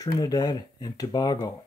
Trinidad and Tobago.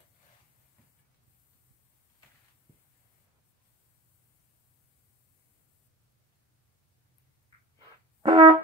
Uh,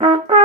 You.